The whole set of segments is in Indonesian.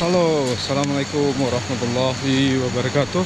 Assalamualaikum warahmatullahi wabarakatuh.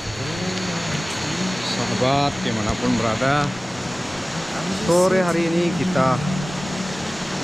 Sahabat di mana pun berada Sore hari ini kita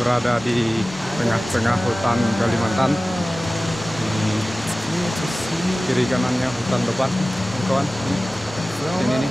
berada di tengah-tengah hutan Kalimantan. Hmm, Kiri kanannya hutan lebat kawan Ini nih.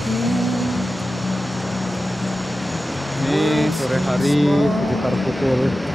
Ini sore hari sekitar pukul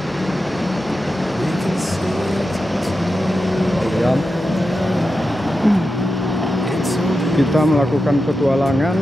kita melakukan petualangan.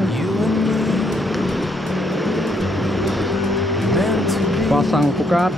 Pasang pukat.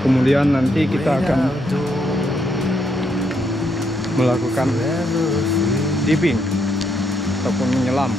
Kemudian nanti kita akan melakukan dipping ataupun menyelam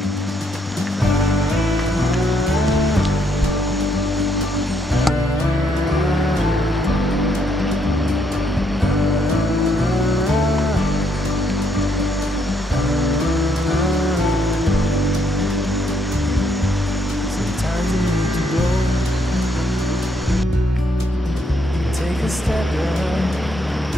A step back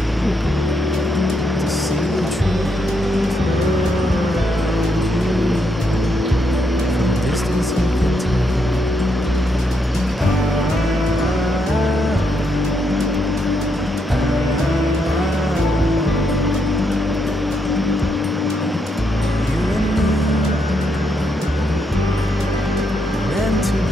to see the truth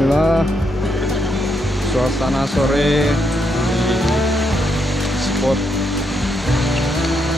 inilah suasana sore di spot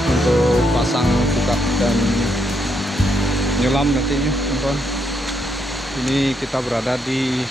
untuk pasang pukat dan nyelam nantinya teman-teman ini kita berada di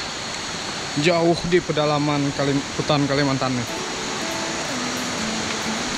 jauh di pedalaman Kalim- hutan Kalimantan nih.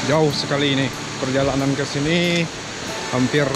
jauh sekali ini perjalanan ke sini hampir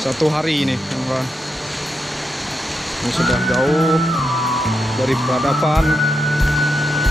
satu hari ini ini sudah jauh dari peradaban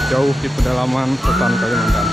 jauh di pedalaman hutan Kalimantan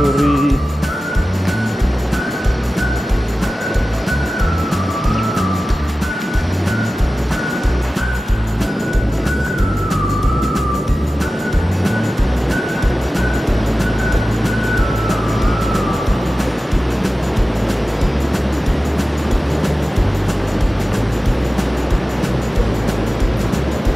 kita menelusuri